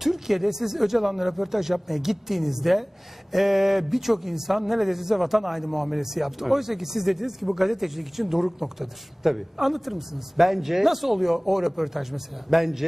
Türkiye'de siz Öcalan'la röportaj yapmaya gittiğinizde e, birçok insan neredeyse size vatan aynı muamelesi yaptı. Oysa ki siz dediniz ki bu gazetecilik için doruk noktadır. Tabii. Anlatır mısınız? Bence Nasıl oluyor o röportaj mesela? bence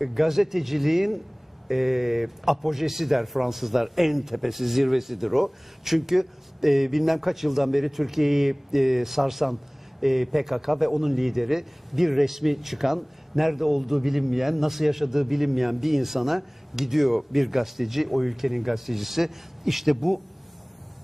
e, gazeteciliğin e, apojesi der Fransızlar. En tepesi, zirvesidir o. Çünkü e, bilmem kaç yıldan beri Türkiye'yi e, sarsan e, PKK ve onun lideri bir resmi çıkan, nerede olduğu bilinmeyen, nasıl yaşadığı bilinmeyen bir insana gidiyor bir gazeteci, o ülkenin gazetecisi. İşte bu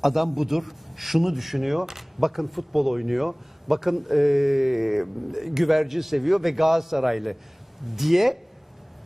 adam budur. Şunu düşünüyor. Bakın futbol oynuyor. Bakın e, güvercin seviyor ve Galatasaraylı diye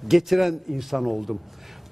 getiren insan oldum.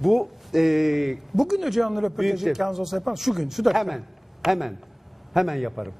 Bu e, Bugün Öcalan'la Büyük röportajı olsa yapar Şu gün, şu dakika. hemen hemen hemen yaparım.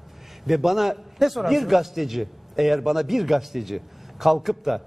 Ve bana Ne bir gazeteci eğer bana bir gazeteci kalkıp da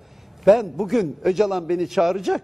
ben bugün Öcalan beni çağıracak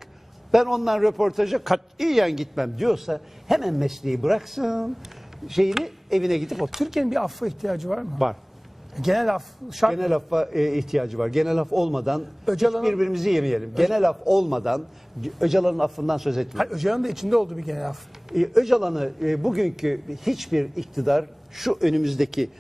ben ondan röportaja katiyen gitmem diyorsa hemen mesleği bıraksın şeyini evine gidip otur. Türkiye'nin bir affa ihtiyacı var mı? Var. Genel af şart? Genel affa e, ihtiyacı var. Genel af olmadan Öcalan'ın- birbirimizi yemeyelim. Genel af olmadan Öcalan'ın affından söz. Hayır, Öcalan'ın da içinde olduğu bir genel af. E, Öcalan'ı e, bugünkü hiçbir iktidar şu önümüzdeki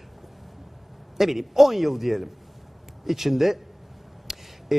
ne bileyim 10 yıl diyelim içinde e,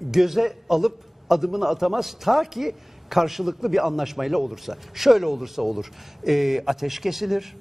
göze alıp adımını atamaz ta ki karşılıklı bir anlaşmayla olursa. Şöyle olursa olur. E, ateş kesilir.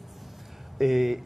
E,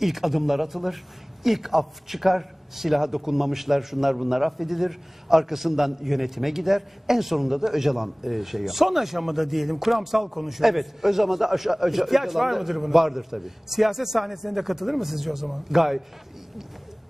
ilk adımlar atılır. İlk af çıkar. Silaha dokunmamışlar şunlar bunlar affedilir. Arkasından yönetime gider. En sonunda da Öcalan e, şey yapar. Son aşamada diyelim kuramsal konuşuyoruz. Evet, Özama'da aşağı Öca, İhtiyaç Öcalan'da var mıdır buna? Vardır tabii. Siyaset sahnesine de katılır mı sizce o zaman? Gayet.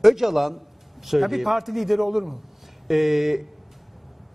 Öcalan Ya bir söyleyeyim. parti lideri olur mu? e,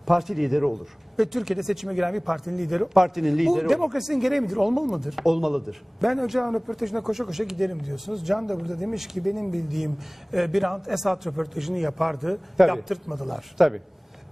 parti lideri olur. Ve Türkiye'de seçime giren bir partinin lideri. Partinin Bu lideri olur. demokrasinin gereği midir? Olmalı mıdır? olmalıdır. Ben Öcalan röportajına koşa koşa giderim diyorsunuz. Can da burada demiş ki benim bildiğim e, bir an Esat röportajını yapardı. Tabii. Yaptırtmadılar. Tabii.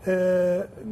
E,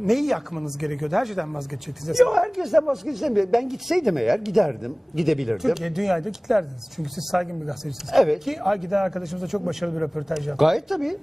neyi yakmanız gerekiyordu? Her şeyden vazgeçecektiniz. Yok herkesten vazgeçsem ben gitseydim eğer giderdim, gidebilirdim. Türkiye dünyada kitlerdiniz. Çünkü siz saygın bir gazetecisiniz. Evet. Ki giden arkadaşımız da çok başarılı bir röportaj yaptı. Gayet tabii.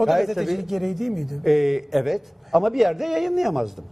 O da gayet gazetecilik tabii. gereği değil miydi? Ee, evet ama bir yerde yayınlayamazdım.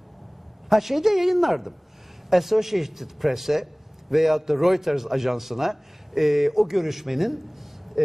Ha şeyde yayınlardım. Associated Press'e veyahut da Reuters ajansına e, o görüşmenin e,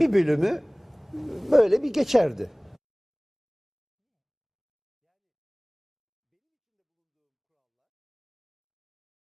bir bölümü böyle bir geçerdi.